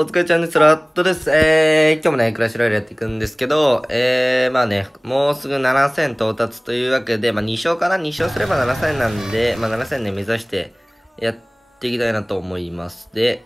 お疲れちゃんです。ラットです。えー、今日もね、クラッシュロイヤルやっていくんですけど、えー、まあね、もうすぐ7000到達というわけで、まあ2勝かな ?2 勝すれば7000なんで、まあ7000ね、目指してやっていきたいなと思います。で、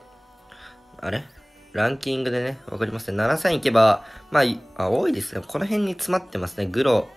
あれ？ランキングでね、わかりますね。7000いけば、まあ、あ、多いですね。この辺に詰まってますね。グロ。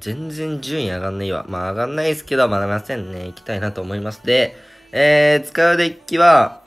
全然順位上がんないわ。まあ上がんないですけど、まあ7000ね、行きたいなと思います。で、えー、使うデッキは、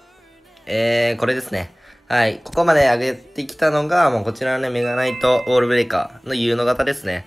えー、これですね。はい。ここまで上げてきたのが、もうこちらのね、メガナイトウォールブレイカーの U の型ですね。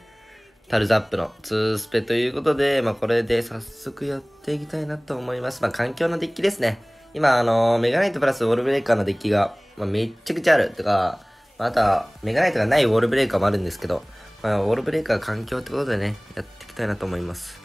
タルザップの2スペということで、まあこれで早速やっていきたいなと思います。まあ環境のデッキですね。今、あのーメガナイトプラスウォールブレイカーのデッキが、まあ、めっちゃくちゃある。とか、まあ、あとは、メガナイトがないウォールブレイカーもあるんですけど、まあ、ウォールブレイカー環境ってことでね、やっていきたいなと思います。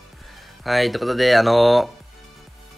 はい、ということで、あのー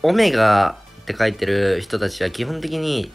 オメガって書いてる人たちは基本的に、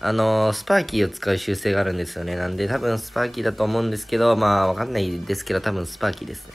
あのースパーキーを使う習性があるんですよね。なんで多分スパーキーだと思うんですけど、まあわかんないですけど多分スパーキーですね。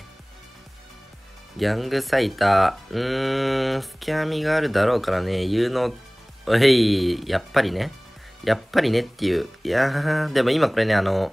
ギャングサイター、うーん、スキャミがあるだろうからね、言うの、おい、やっぱりね。やっぱりねっていう。いやー、でも今これね、あの、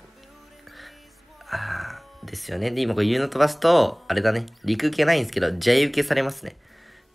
あーですよね。で、今これ言うの飛ばすと、あれだね、陸受けないんですけど、ジャイ受けされますね。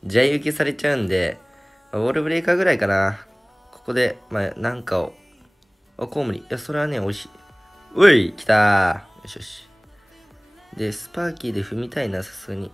ジャイ受けされちゃうんで、ウォールブレイカーぐらいかな。ここで、まあ、なんかを。あ、コウモリ。いや、それはね、美味しい。うい来たー。よしよし。で、スパーキーで踏みたいな、さすがに。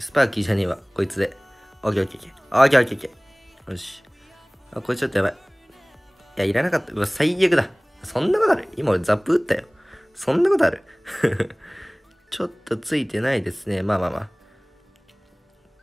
スパーキーじゃねえわ。こいつで。オッケーオッケーオッケー。オッケーオッケーオッケー。よし。あ、これちょっとやばい。いや、いらなかった。うわ、最悪だ。そんなことある？今俺ザップ打ったよ。そんなことある？ちょっとついてないですね。まあまあまあ。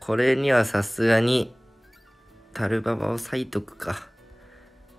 これにはさすがに、タルババを割いとくか。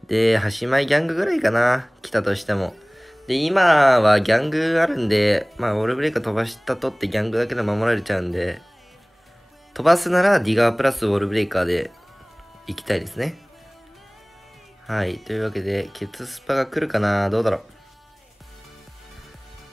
で、端前ギャングぐらいかな。来たとしても。で、今はギャングあるんで、まあ、ウォールブレイカー飛ばしたとってギャングだけで守られちゃうんで、飛ばすならディガープラスウォールブレイカーで行きたいですね。はい。というわけで、ケツスパが来るかなどうだろ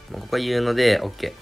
う。もうここは言うので、OK。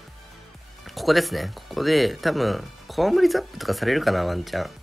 ここですね。ここで、多分、コウモリザップとかされるかなワンチャン。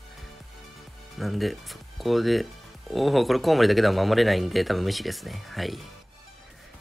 なんで、そこで、おお、これコウモリだけでは守れないんで、多分無視ですね。はい。い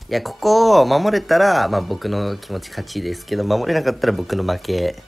や、ここを守れたら、まあ僕の気持ち勝ちですけど、守れなかったら僕の負け。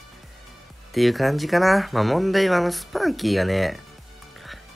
っていう感じかな。まあ問題はあのスパーキーがね、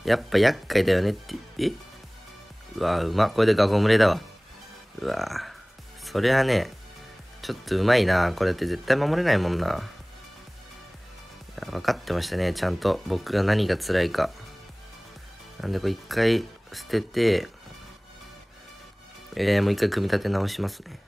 やっぱ厄介だよねって。え？うわうま。これでガゴムレだわ。うわそりゃね、ちょっとうまいな。これって絶対守れないもんな。分かってましたね。ちゃんと僕が何が辛いか。なんでこれ一回捨てて、えー、もう一回組み立て直しますね。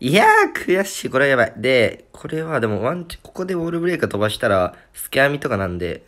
いやー、悔しい。これはやばい。で、これはでもワンチ、ここでウォールブレイカー飛ばしたら、スキャミとかなんで、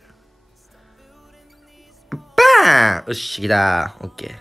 バーンよし、来たオッケ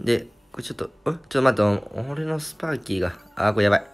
ー。で、これちょっと、ちょっと待って、俺のスパーキーが、あー、これやばい。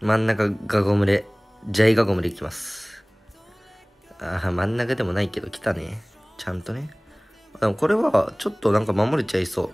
真ん中ガゴムレ、ジャイガゴムレいきます。あー、真ん中でもないけど、来たね。ちゃんとね。でもこれは、ちょっとなんか守れちゃいそ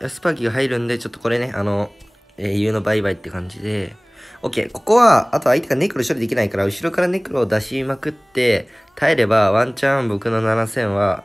う。スパーキーが入るんで、ちょっとこれね、あの、えー、言うのバイバイって感じで、OK。ここは、あと相手がネクロ処理できないから、後ろからネクロを出しまくって、耐えれば、ワンチャン僕の7000は、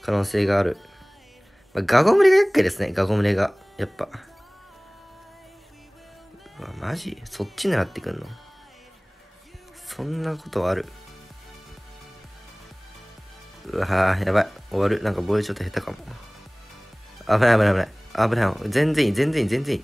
可能性がある。まあ、ガゴムレが厄介ですね、ガゴムレが。やっぱ。うわ、マジ？そっち狙ってくんの？そんなことある？うわーやばい。終わる。なんか防衛ちょっと下手かも。危ない危ない危ない。危ない。全然いい、全然いい、全然いい。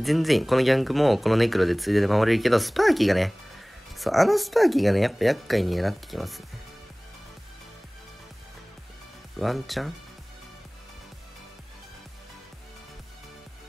全然いい。このギャングもこのネクロでついでで守れるけど、スパーキーがね、そう、あのスパーキーがね、やっぱ厄介になってきますね。ワンチャン？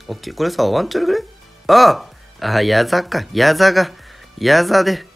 オッケー。これさ、ワンチャンくれ？あああ、ヤザか。ヤザが。ヤザで。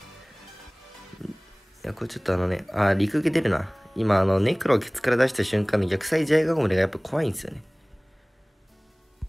いや、これちょっとあのね、あ、陸受けてるな。今、あの、ネクロをケツから出した瞬間の逆サイジャイガゴムレがやっぱ怖いんですよね。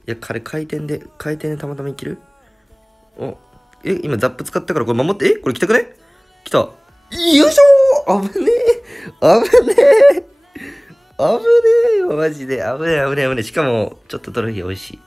いや、彼回転で、回転でたまたまいける？お、え、今ザップ使ったからこれ守って、えこれ来たくね来た。よいしょー危ねえ危ねえ危ねえよ、マジで。危ねえ危ねえ危ねえ。しかも、ちょっとトロフィー美味しい。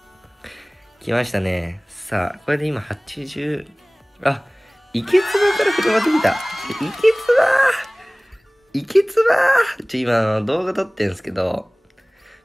来ましたね。さあ、これで今80、あ、イケツバから始まってきた。イケツバイケツバちょ、今あの動画撮ってるんですけど、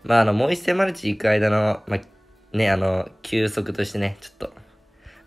まあ、あの、もう一戦マルチ行く間の、まあ、ね、あの、休息としてね、ちょっと、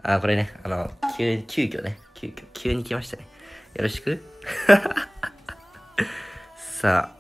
あ、これね、あの、急、急遽ね、急遽、急に来ましたね。よろしく？さあ、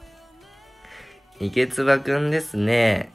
池つばくんですね。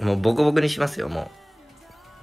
もうボコボコにしますよ、も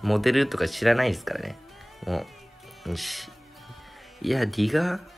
う。モデルとか知らないですからね。もう、よし。いや、ディガー？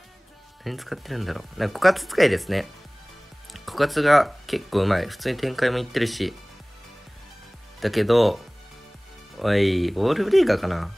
何使ってるんだろう。なんか、枯渇使いですね。枯渇が結構うまい。普通に展開もいってるし。だけど、おい、ボールブレーカーかな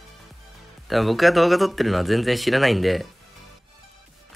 多分僕が動画撮ってるのは全然知らないんで、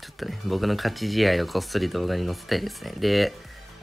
ちょっとね、僕の勝ち試合をこっそり動画に載せたいですね。で、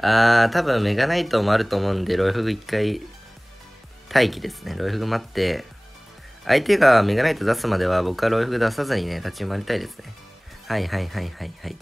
あー、多分メガナイトもあると思うんで、ロイフグ一回待機ですね。ロイフグ待って、相手がメガナイト出すまでは僕はロイフグ出さずにね、立ち回りたいですね。はいはいはいはいはい。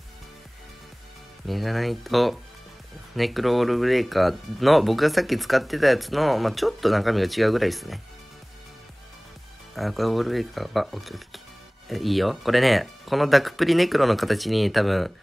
メガナイト、ネクロールブレーカーの僕がさっき使ってたやつの、まあ、ちょっと中身が違うぐらいですね。あ、これオールブレーカーは、オッケーオッケー。いいよ。これね、このダクプリネクロの形に多分、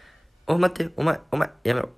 お、待って、お前、お前、やめろ。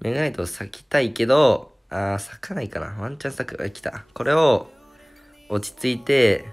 メガナイトを咲きたいけど、あー、咲かないかな。ワンチャン咲く。あ、来た。これを、落ち着いて、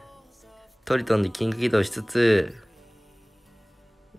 トリトンでキング起動しつつ、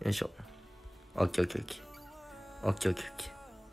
よいしょ。オッケーオッケーオッケー。オッケーオッケーオッケ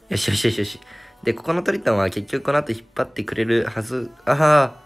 ー。よしよしよしよし。で、ここのトリトンは結局この後引っ張ってくれるはず。ああ。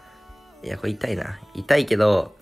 いや、これ痛いな。痛いけど、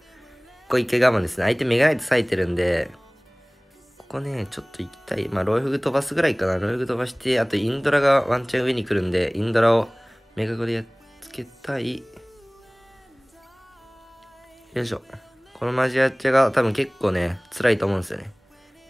ここ一回我慢ですね。相手メガナイト咲いてるんで、ここね、ちょっと行きたい。まあ、ロイフグ飛ばすぐらいかな。ロイフグ飛ばして、あとインドラがワンチャン上に来るんで、インドラをメガゴでやっつけたい。よいしょ。このマジアッチャが多分結構ね、辛いと思うんですよね。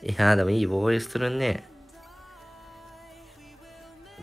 いやー、でもいいボールするね。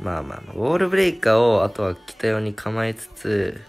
まあまあまあ、ウォールブレイカーをあとは来たように構えつつ、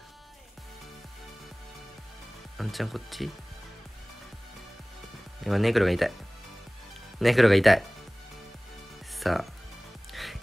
ワンチャンこっち？今、ネクロが痛い。ネクロが痛い。さあ。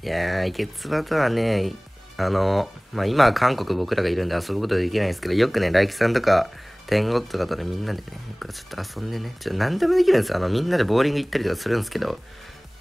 いやー、月場とはね、あの、まあ、今は韓国僕らがいるんで遊ぶことはできないんですけど、よくね、ライキさんとか、天狗とかとね、みんなでね、ちょっと遊んでね、ちょっと何でもできるんですよ。あの、みんなでボーリング行ったりとかするんですけど、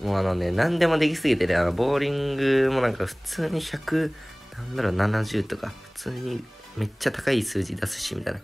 もうあのね、何でもできすぎてね、あの、ボーリングもなんか普通に100、なんだろう、70とか、普通にめっちゃ高い数字出すし、みたいな。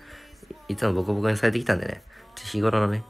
いつもボコボコにされてきたんでね、日頃のね、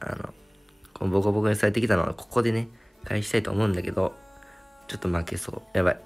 あの、このボコボコにされてきたのはここでね、返したいと思うんだけど、ちょっと負けそう。やばい。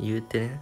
言うてね。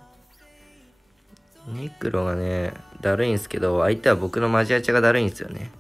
ネクロがね、だるいんすけど、相手は僕のマジアチャがだるいんすよね。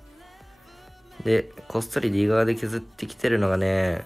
で、こっそりリ側で削ってきてるのがね、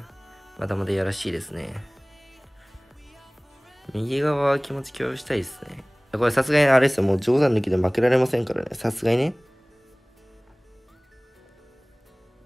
まだまだやらしいですね。右側は気持ち共有したいですね。これさすがにあれですよ、もう冗談抜きで負けられませんからね。さすがにね。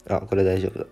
あ、これ大丈夫だ。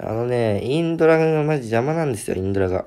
あのね、インドラがマジ邪魔なんですよ、インドラが。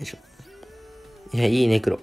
よいしょ。いや、いいネクロ。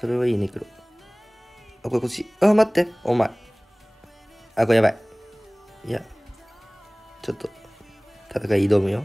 それはいいネクロ。あ、これこっち。あ、待って。お前。あ、これやばい。いや。ちょっと、戦い挑むよ。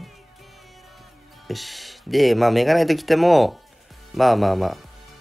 よし。で、まあ、メガナイト来ても、まあまあまあ。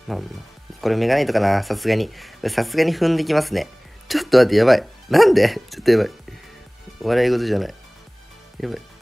まあまあ。これメガナイトかなさすがに。さすがに踏んできますね。ちょっと待って、やばい。なんで？ちょっとやばい。笑い事じゃない。やばい。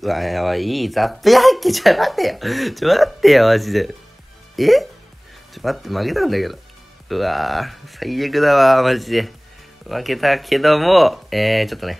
うわ、やばい、いい、ザップやっけちょ、待ってよ。ちょ、待ってよ、マジで。え？ちょ、待って、負けたんだけど。うわぁ最悪だわ、マジで。負けたけども、えー、ちょっとね。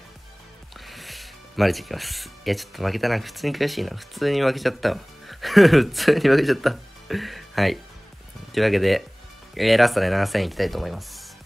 マルチいきます。いや、ちょっと負けたな。普通に悔しいな。普通に負けちゃったわ。普通に負けちゃった。はい。というわけで、えー、ラストで7000いきたいと思います。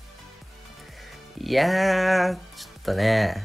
いやー、ちょっとね、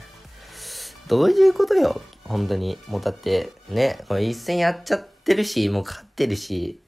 どういうことよ。本当に。もうだって、ね、これ一戦やっちゃってるし、もう勝ってるし、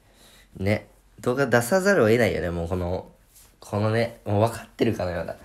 ね、動画出さざるを得ないよね、もうこの、このね、もう分かってるかのような。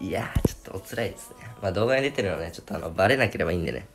いやー、ちょっとお辛いですね。まあ動画に出てるのはね、ちょっとあの、バレなければいいんでね。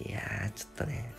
いやー、ちょっとね、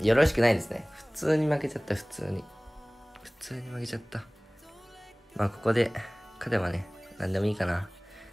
よろしくないですね。普通に負けちゃった、普通に。普通に負けちゃった。まあここで、勝てばね、何でもいいかな。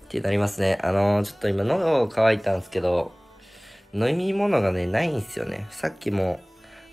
ってなりますね。あのー、ちょっと今喉乾いたんですけど、飲み物がね、ないんですよね。さっきも、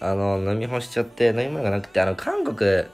あのー、飲み干しちゃって飲み物がなくて、あの、韓国、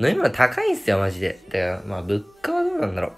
飲み物高いんすよ、マジで。だから、まあ、物価はどうなんだろ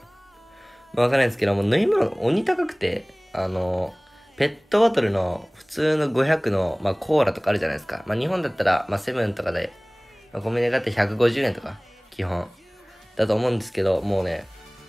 う。わかんないんですけど、もう飲み物鬼高くて、あの、ペットボトルの普通の500の、まあ、コーラとかあるじゃないですか。まあ、日本だったら、まあ、セブンとかで、まあ、コンビニで買って150円とか、基本。だと思うんですけど、もうね、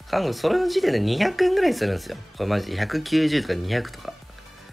韓国それの時点で200円ぐらいするんですよ。これマジで190とか200とか。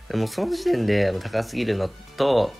でもその時点で高すぎるのと、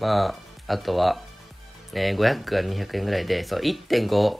まあ、あとは、えー、500から200円ぐらいで、そう、1.5、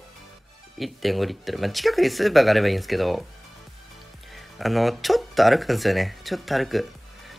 1.5リットル。まあ、近くにスーパーがあればいいんですけど、あの、ちょっと歩くんですよね。ちょっと歩く。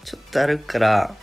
ちょっと歩くから、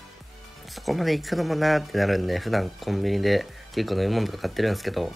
そこまで行くのもなーってなるんで、普段コンビニで結構飲み物とか買ってるんですけど、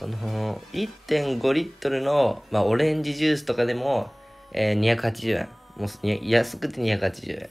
その、1.5リットルの、まあ、オレンジジュースとかでも、えー、280円。もう安くて280円。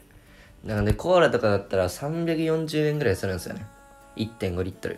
なので、コーラとかだったら340円ぐらいするんですよね。1.5リットル。い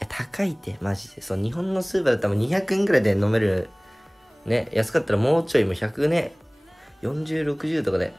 や、高いって、マジで。そう、日本のスーパーだったら200円ぐらいで飲める。ね、安かったらもうちょい、もう100ね、40、60とかで、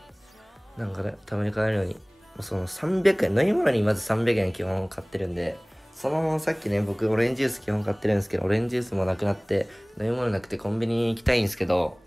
なんかね、たまに買えるように。その300円、飲み物にまず300円基本買ってるんで、そのままさっきね、僕オレンジジュース基本買ってるんですけど、オレンジジュースもなくなって、飲み物なくてコンビニに行きたいんですけど、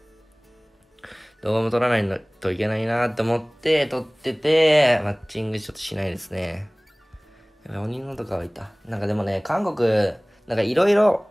動画も撮らないといけないなと思って撮ってて、マッチングちょっとしないですね。鬼のとかはいた。なんかでもね、韓国、なんかいろいろ、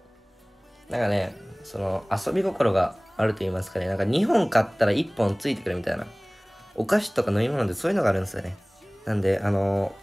なんかね、その遊び心があると言いますかね、なんか2本買ったら1本ついてくるみたいな。お菓子とか飲み物でそういうのがあるんですよね。なんで、あの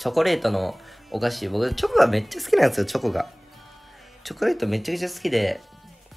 チョコレートのお菓子、僕、チョコがめっちゃ好きなんですよ、チョコが。チョコレートめちゃくちゃ好きで、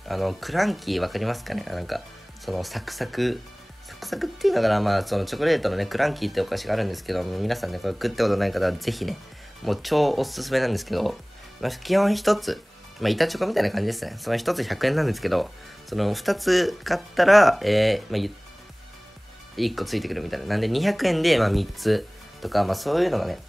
あの、クランキーわかりますかね？なんか、そのサクサク、サクサクっていうのかな、まあ、そのチョコレートのね、クランキーってお菓子があるんですけど、皆さんね、これ食ったことない方はぜひね、もう超おすすめなんですけど、まあ、基本一つ、まあ、板チョコみたいな感じですね。その一つ100円なんですけど、その二つ買ったら、えー、まあ、1個ついてくるみたいな。なんで200円で、まあ、3つとか、まあ、そういうのがね、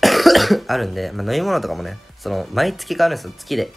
あるんで、まあ、飲み物とかもね、その、毎月変わるんですよ、月で。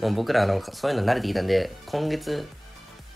もう僕ら、あの、そういうの慣れてきたんで、今月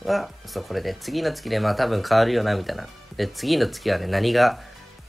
は、そう、これで、次の月で、まあ、多分変わるよな、みたいな。で、次の月はね、何が、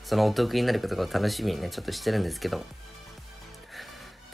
そのお得になるかとかを楽しみにね、ちょっとしてるんですけど。っ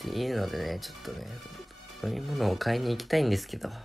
ていうのでね、ちょっとね、飲み物を買いに行きたいんですけど、ちょ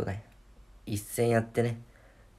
っとね、一戦やってね、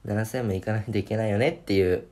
7000もいかないといけないよねっていう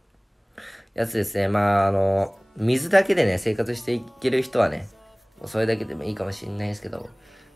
やつですね。まあ、あの、水だけでね、生活していける人はね、それだけでもいいかもしれないですけど、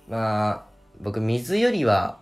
まあ、僕、水よりは、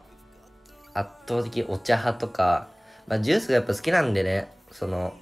圧倒的お茶派とか、まあ、ジュースがやっぱ好きなんでね、その、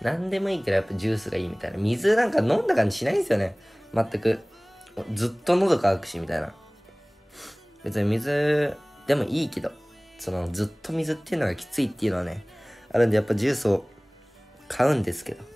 何でもいいけどやっぱジュースがいいみたいな。水なんか飲んだ感じしないんですよね。全く。ずっと喉乾くし、みたいな。別に水でもいいけど、そのずっと水っていうのがきついっていうのはね、あるんでやっぱジュースを買うんですけど。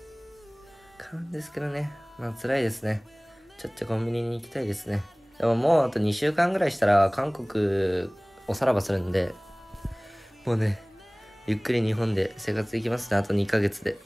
買うんですけどね。まあ辛いですね。ちょっとコンビニに行きたいですね。でももうあと2週間ぐらいしたら韓国おさらばするんで、もうね、ゆっくり日本で生活できますね。あと2ヶ月で。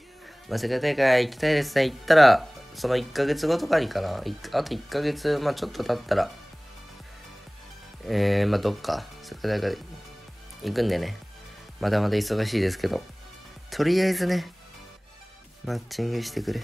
まあ世界大会行きたいですね。行ったら、その1ヶ月後とかにかな。あと1ヶ月、まあちょっと経ったら、えー、まあどっか世界大会行くんでね、まだまだ忙しいですけど、とりあえずね、マッチングしてくれ。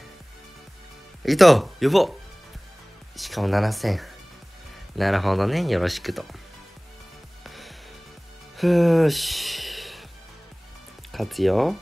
いた呼ぼうしかも7000。なるほどね、よろしくと。ふーし。勝つよ。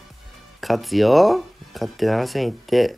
勝つよ。勝って7000いって、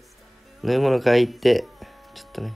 飲み物買い行って、ちょっとね、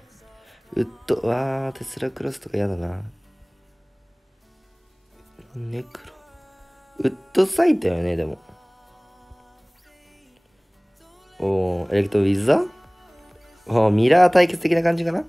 ウッド、わー、テスラクロスとか嫌だな。ネクロ。ウッドサイトよね、でも。おエレクトウィザおミラー対決的な感じかな？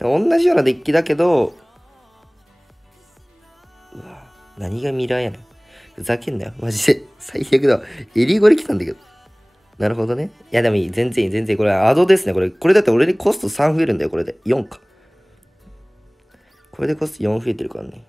同じようなデッキだけど、うわ、何がミラーやねん。ふざけんなよ。マジで。最悪だ。エリゴレ来たんだけど。なるほどね。いや、でもいい。全然いい。全然いい。これアドですね。これ、これだって俺にコスト3増えるんだよ。これで。4か。これでコスト4増えてるからね。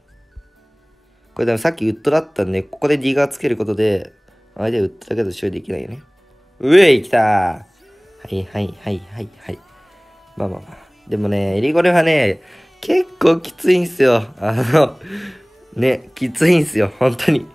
これでもさっきウッドだったんで、ここでディガーつけることで、相手ウッドだけど処理できないよね。うえい来たはいはいはいはいはい。まあまあまあ。でもね、エリゴレはね、結構きついんすよ。あの、ね、きついんすよ。本当に。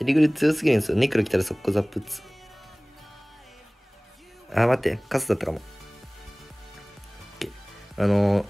エリゴレ強すぎるんですよ。ネクロ来たら速攻ザップ打つ。あ、待って。カスだったかも。あの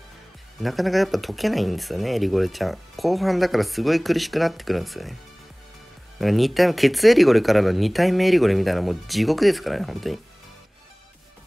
なかなかやっぱ解けないんですよね、エリゴレちゃん。後半だからすごい苦しくなってくるんですよね。なんか2体目、ケツエリゴレからの2体目エリゴレみたいなもう地獄ですからね、本当に。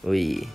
おい。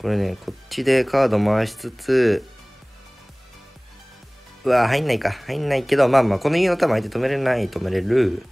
これね、こっちでカード回しつつ、うわ入んないか。入んないけど、まあまあ、この家の球相手止めれない、止めれる。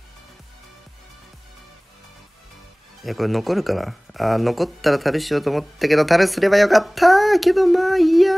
いや、これ残るかな？あ、残ったらタルしようと思ったけど、タルすればよかったけど、まあいいや。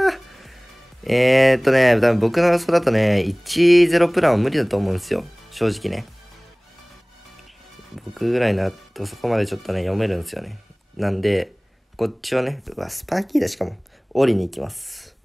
えー、っとね、多分僕の予想だとね、1-0プランは無理だと思うんですよ。正直ね。僕ぐらいになるとそこまでちょっとね、読めるんですよね。なんで、こっちはね、うわ、スパーキーだしかも。折りに行きます。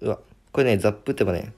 うわ、これね、ザップってばね。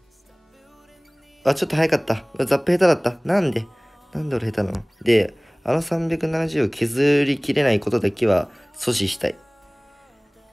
あ、ちょっと早かった。ザップ下手だった。なんで？なんで俺下手なの？で、あの370を削りきれないことだけは阻止したい。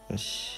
よし。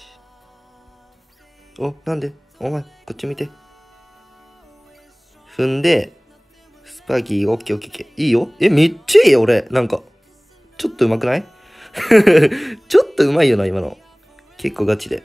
お、なんで？お前、こっち見て。踏んで、スパー、オッケーオッケーオッケー。いいよ。え、めっちゃいいよ、俺。なんか、ちょっと上手くない？ちょっと上手いよな、今の。結構ガチで。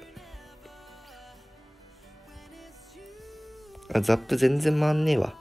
あ、ザップ全然回んねえわ。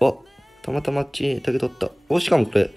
あ、たまたまあっちだけ取った。お、しかもこれ。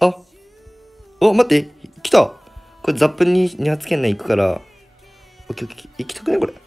あ、お、待って、来た。これザップに2発圏内行くから、オッケーオッケー。行きたくねこれ。こ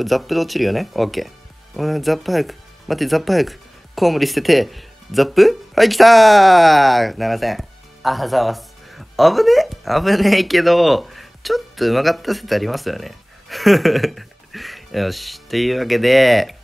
れザップで落ちるよね？オッケー。おいザップ早く。待って、ザップ早く。コウモリ捨てて、ザップ？はい、来たー !7000。あざます。危ね？え危ねえけど、ちょっとうまかった説ありますよね。よし。というわけで、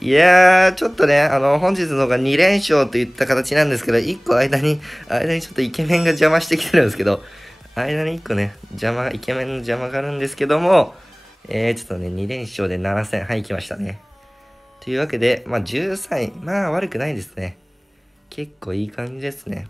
いやー、ちょっとね、あの、本日のが2連勝といった形なんですけど、1個間に、間にちょっとイケメンが邪魔してきてるんですけど、間に1個ね、邪魔、イケメンの邪魔があるんですけども、えー、ちょっとね、2連勝で7戦、はい、来ましたね。というわけで、まあ、13位、まあ、悪くないですね。結構いい感じですね。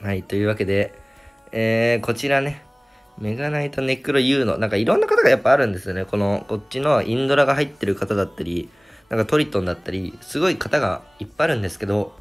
はい、というわけで、えー、こちらね、メガナイトネクロ U の、なんかいろんな方がやっぱあるんですよね。この、こっちのインドラが入ってる方だったり、なんかトリトンだったり、すごい方がいっぱいあるんですけど、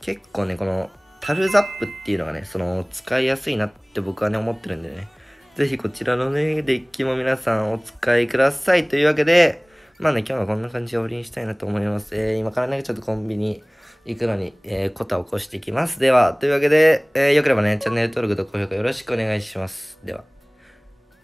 結構ね、このタルザップっていうのがね、その使いやすいなって僕はね、思ってるんでね。ぜひこちらのね、デッキも皆さんお使いください。というわけで、まあね、今日はこんな感じで終わりにしたいなと思います。えー、今からね、ちょっとコンビニ行くのに、えー、コタを起こしていきます。では、というわけで、えー、よければね、チャンネル登録と高評価よろしくお願いします。では、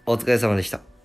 お疲れ様でした。